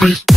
Beat.